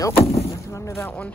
Nope, nothing under that one.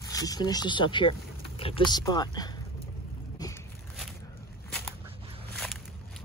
Let's just finish this up here at this spot.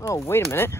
Oh, wait a minute.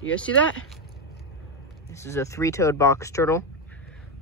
You guys see that? This is a three-toed box turtle.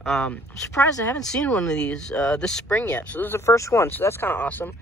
Um, I'm surprised I haven't seen one of these uh, this spring yet. So this is the first one, so that's kind of awesome.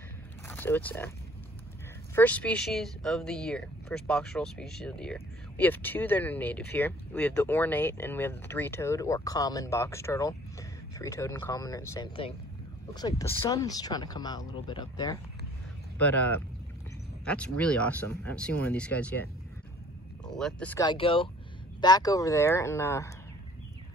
So it's a first species of the year, first box turtle species of the year. We have two that are native here. We have the ornate and we have the three-toed or common box turtle. Three-toed and common are the same thing. Looks like the sun's trying to come out a little bit up there. But uh, that's really awesome. I haven't seen one of these guys yet. I'll let this guy go back over there and uh,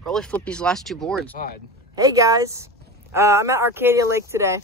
probably flip these last two boards. Hey guys, uh, I'm at Arcadia Lake today.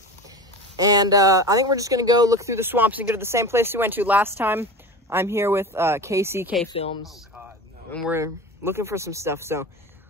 And uh, I think we're just gonna go look through the swamps and go to the same place we went to last time. I'm here with uh, KCK Films, and we're looking for some stuff. So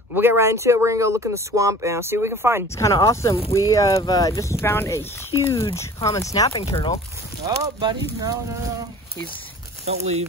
we'll get right into it. We're gonna go look in the swamp and see what we can find. It's kind of awesome. We have uh, just found a huge common snapping turtle. Oh, buddy, no, no, no. He's Don't leave.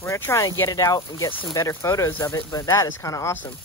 we're trying to get it out and get some better photos of it, but that is kind of awesome.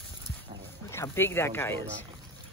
Look how big that guy is.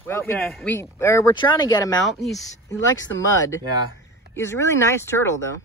Well, Okay. we, we er, we're trying to get him out. He's he likes the mud. Yeah. He's a really nice turtle though.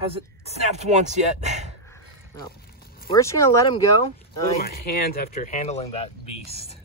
Hasn't snapped once yet. No. We're just gonna let him go. Look Uh, my hands after handling that beast.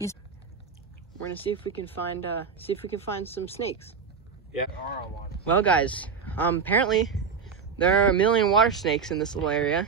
we're gonna see if we can find uh see if we can find some snakes. Yeah. Well, guys, um, apparently there are a million water snakes in this little area,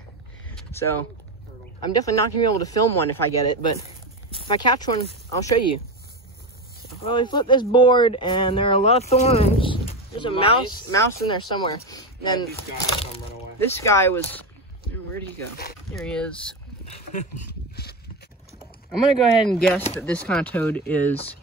so I'm definitely not gonna be able to film one if I get it. But if I catch one, I'll show you. Well, we flip this board, and there are a lot of thorns. There's a mouse, mouse in there somewhere. And gone. Some run away. this guy was. Where'd he go? Here he is. I'm gonna go ahead and guess that this kind of toad is.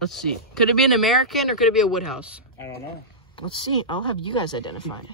Let's see. Could it be an American or could it be a Woodhouse? I don't know. Let's see. I'll have you guys identify it.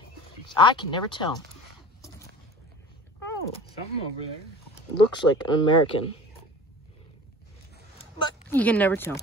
'Cause I can never tell. Oh, Something over there. looks like an American. But you can never tell.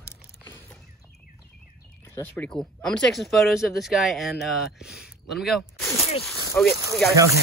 So that's pretty cool. I'm gonna take some photos of this guy and uh, let him go. Okay, we got it. Okay.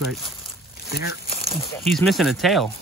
Right there. He's missing a tail.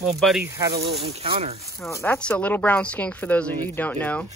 Well, buddy had a little encounter. Oh, that's a little brown skink for those of you who don't know.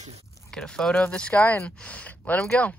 Get a photo of this guy and let him go.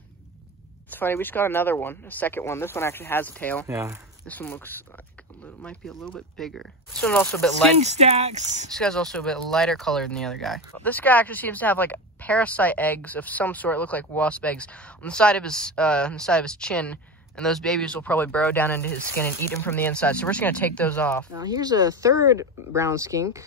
It's funny, we just got another one, a second one. This one actually has a tail. Yeah. This one looks like a little, might be a little bit bigger. This one's also a bit light. Skink stacks. This guy's also a bit lighter colored than the other guy. This guy actually seems to have like parasite eggs of some sort, look like wasp eggs, on the side of his uh, on the side of his chin, and those babies will probably burrow down into his skin and eat him from the inside. So we're just gonna take those off. Now here's a third brown skink.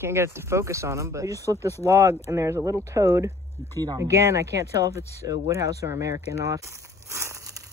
Can't get it to focus on him, but we just flipped this log, and there's a little toad. You peed on me. Again, I can't tell if it's a Woodhouse or American. I'll have-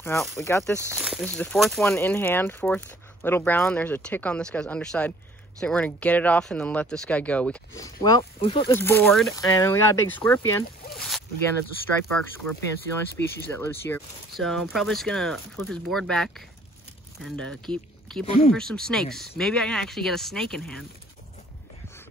Well, we got this. This is the fourth one in hand, fourth little brown. There's a tick on this guy's underside. So we're gonna get it off and then let this guy go. We, well, we flipped this board and we got a big scorpion. Again, it's a striped bark scorpion. It's the only species that lives here. So I'm probably just gonna flip his board back and uh, keep keep looking for some snakes. Maybe I can actually get a snake in hand.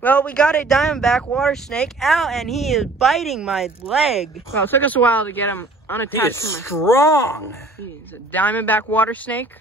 Well, we got a diamondback water snake out, and he is biting my leg. Well, it took us a while to get him He is to strong. He's a diamondback water snake.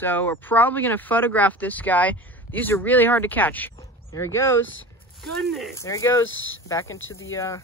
So we're probably gonna photograph this guy. These are really hard to catch. There he goes. Goodness. There he goes. Back into the. uh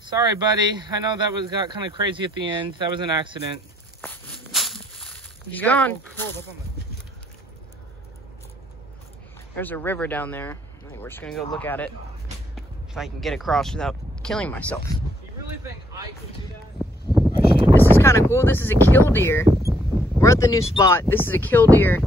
Sorry, buddy. I know that was got kind of crazy at the end. That was an accident. He's gone. up on the- There's a river down there. I think we're just gonna go look at it. If I can get across without killing myself. Do you really think I could do that? I should. This is kind of cool. This is a killdeer. We're at the new spot. This is a killdeer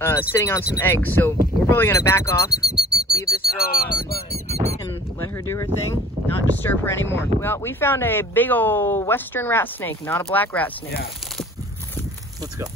uh, sitting on some eggs. So we're probably gonna back off, leave this girl alone, and let her do her thing. Not disturb her anymore. Well, we found a big old western rat snake, not a black rat snake. Yeah. Let's go.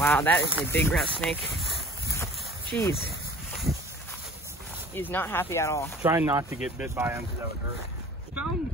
Wow, that is a big rat snake. Jeez. He's not happy at all. Try not to get bit by him because that would hurt.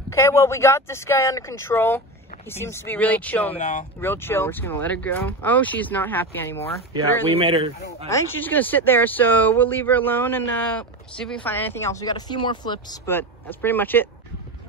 Okay, well, we got this guy under control. He seems to be really real chill chill now. Real chill. we're just gonna let her go. Oh, she's not happy anymore. Yeah, in we the- made her. I think she's gonna sit there, so we'll leave her alone and uh, see if we can find anything else. We got a few more flips, but that's pretty much it.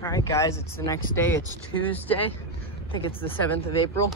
All right, guys, it's the next day. It's Tuesday. I think it's the 7th of April.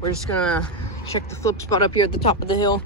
we're just gonna check the flip spot up here at the top of the hill.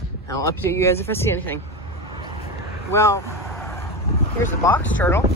And I'll update you guys if I see anything. Well, here's the box turtle.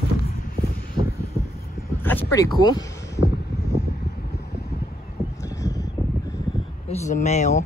That's pretty cool. This is a male.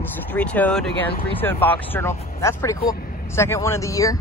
This is a three-toed, again, three-toed box turtle. That's pretty cool. Second one of the year.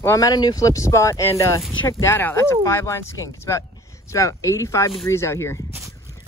Well, I'm at a new flip spot, and uh, check that out. That's Woo. a five-line skink. It's about it's about 85 degrees out here.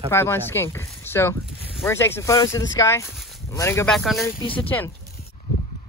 Five-line skink. So we're gonna take some photos of this guy and let him go back under his piece of tin.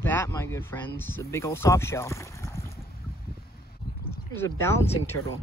That, my good friends, is a big old soft shell. There's a balancing turtle.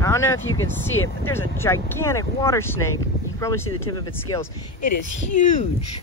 I don't know if you can see it, but there's a gigantic water snake. You can probably see the tip of its scales. It is huge.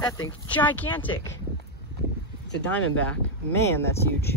That thing's gigantic. It's a diamondback. Man, that's huge.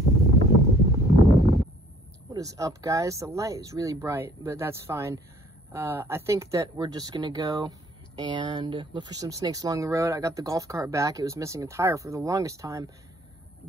What is up, guys? The light is really bright, but that's fine. Uh, I think that we're just going to go and look for some snakes along the road. I got the golf cart back. It was missing a tire for the longest time,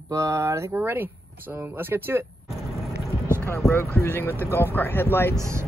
but I think we're ready. So let's get to it kind of road cruising with the golf cart headlights.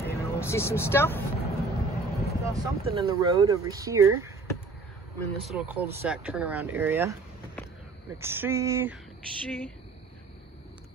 And we'll see some stuff. Saw something in the road over here. In this little cul-de-sac turnaround area. Let's see, let's see.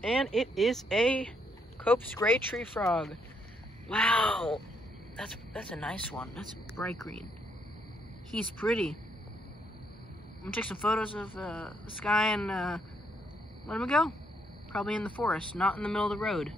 And it is a Cope's Gray Tree Frog. Wow, that's that's a nice one. That's bright green. He's pretty. I'm gonna take some photos of uh, the sky and uh, let him go. Probably in the forest, not in the middle of the road.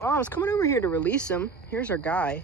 Oh, I was coming over here to release him. Here's our guy.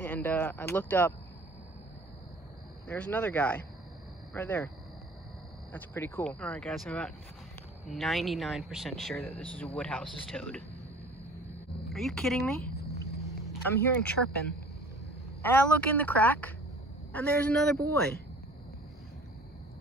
And uh, I looked up. There's another guy. Right there. That's pretty cool. Alright guys, I'm about 99% sure that this is a Woodhouse's toad. Are you kidding me? I'm hearing chirping. And I look in the crack, and there's another boy.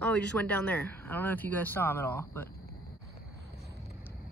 Oh, he just went down there. I don't know if you guys saw him at all, but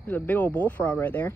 there's a big old bullfrog right there.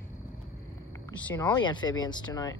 Just seen all the amphibians tonight.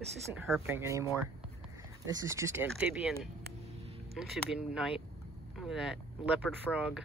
This isn't herping anymore. This is just amphibian, amphibian night. Look at that leopard frog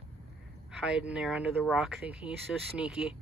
hiding there under the rock thinking he's so sneaky.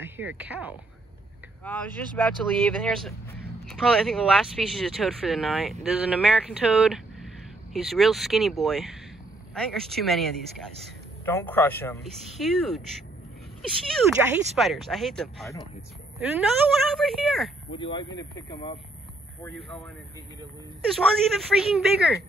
I hear a cow. Oh, I was just about to leave and here's probably I think the last species of toad for the night. There's an American toad, He's a real skinny boy. I think there's too many of these guys. Don't crush him. He's huge. He's huge. I hate spiders. I hate them. I don't hate spiders. There's another one over here. Would you like me to pick him up for you, Owen, and get you to lose? This one's even freaking bigger.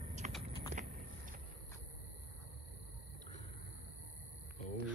Oh.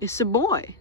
It's a boy.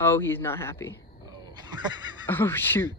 Oh, he's not happy. Oh. oh, shoot.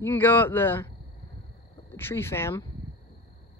You can go up the tree fam.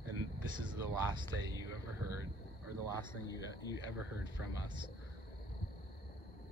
And this is the last day you ever heard, or the last thing you you ever heard from us.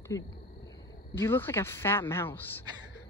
Dude, you look like a fat mouse.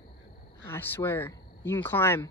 I swear. You can climb.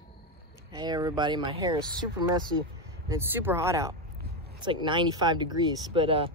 Hey everybody, my hair is super messy and it's super hot out. It's like 95 degrees, but uh,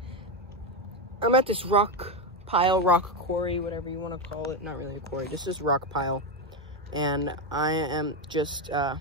I'm at this rock pile, rock quarry, whatever you want to call it. Not really a quarry, just this rock pile. And I am just uh,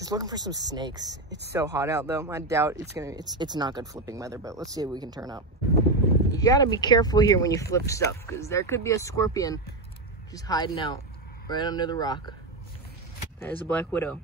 just looking for some snakes. It's so hot out though. I doubt it's gonna, it's, it's not good flipping weather, but let's see if we can turn up. You gotta be careful here when you flip stuff because there could be a scorpion just hiding out right under the rock. That is a black widow.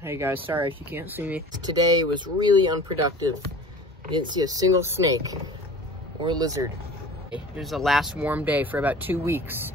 Hey guys, sorry if you can't see me. Today was really unproductive. You didn't see a single snake or lizard. It was the last warm day for about two weeks.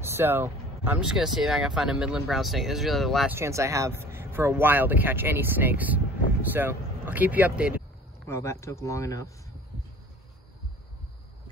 So I'm just gonna see if I can find a Midland brown snake. This is really the last chance I have for a while to catch any snakes. So I'll keep you updated. Well, that took long enough.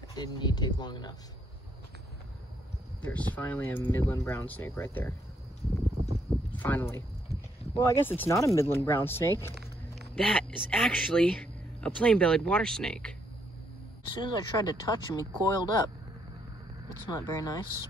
That did indeed take long enough. There's finally a Midland brown snake right there. Finally. Well, I guess it's not a Midland brown snake. That is actually a plain-bellied water snake. As soon as I tried to touch him, he coiled up. That's not very nice.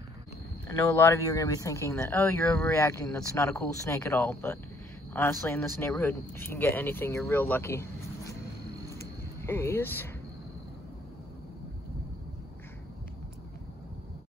I know a lot of you are going to be thinking that, oh, you're overreacting. That's not a cool snake at all, but honestly, in this neighborhood, if you can get anything, you're real lucky. Here he is.